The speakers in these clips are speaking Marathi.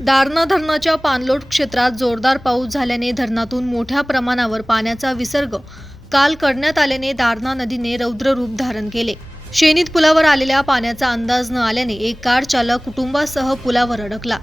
दारणा धरणाच्या पाणलोट क्षेत्रात जोरदार पाऊस झाल्याने धरणातून मोठ्या प्रमाणावर पाण्याचा विसर्ग काल करण्यात आल्याने दारणा नदीने रौद्र रूप धारण केले. शेनीत पुलावर आलेल्या पाण्याचा अंदाज न आल्याने एक कार चालक कुटुंबासह पुलावर अडकला.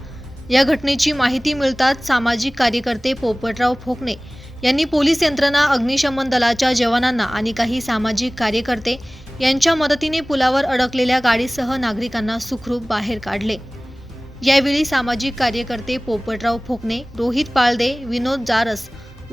या घटनेची माहिती मिळताच सामाजिक कार्यकर्ते पोपटराव फोकणे यांनी पोलीस यंत्रणा अग्निशमन दलाच्या जवानांना आणि काही सामाजिक कार्यकर्ते यांच्या मदतीने पुलावर अडकलेल्या गाडीसह नागरिकांना सुखरूप बाहेर काढले. यावेळी सामाजिक कार्यकर्ते पोपटराव फोकणे रोहित पाळदे विनोद जारस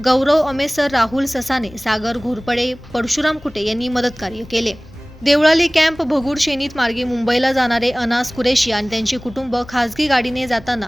गौरव अमेसर राहुल ससाने सागर घोरपडे परशुराम कुटे यांनी मदतकार्य केले. देवळाली कॅम्प भगूर शेनीत मार्गे मुंबईला जाणारे अनास कुरेशी आणि त्यांचे कुटुंब खासगी गाडीने जाताना.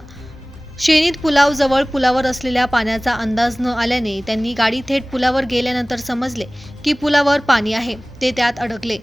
शेनीत पुलावजवळ पुलावर असलेल्या पाण्याचा अंदाज न आल्याने त्यांनी गाडी थेट पुलावर गेल्यानंतर समजले की पुलावर पाणी आहे ते त्यात अडकले.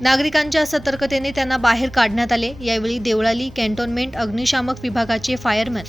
नागरिकांच्या सतर्कतेने त्यांना बाहेर काढण्यात आले. यावेळी देवळाली कॅन्टोन्मेंट अग्निशामक विभागाचे fireman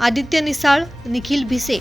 Aditya Nisal Nikhil Bhise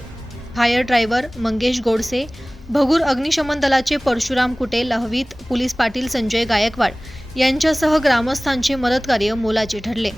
fire driver Mangesh Godse Bhagur अग्निशमन दलाचे परशुराम कुटे लहवीत पोलीस पाटील संजय गायकवाड यांच्यासह ग्रामस्थांचे मदतकार्य मोलाचे ठरले.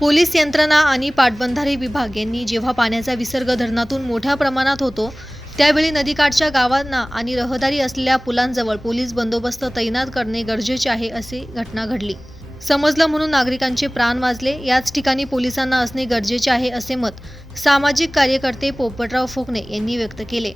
पोलीस यंत्रणा आणि पाटबंधारे विभाग यांनी जेव्हा पाण्याचा विसर्ग धरणातून मोठ्या प्रमाणात होतो त्यावेळी नदीकाठच्या गावांना आणि रहदारी असलेल्या पुलांजवळ पोलीस बंदोबस्त तैनात करणे गरजेचे आहे असे घटना घडली. समजलं म्हणून नागरिकांचे प्राण वाजले याच ठिकाणी पोलिसांना असणे गरजेचे आहे असे मत सामाजिक कार्यकर्ते पोपटराव फुकणे यांनी व्यक्त केले.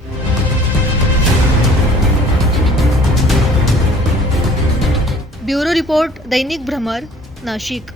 ब्युरो रिपोर्ट दैनिक भ्रमर नाशिक.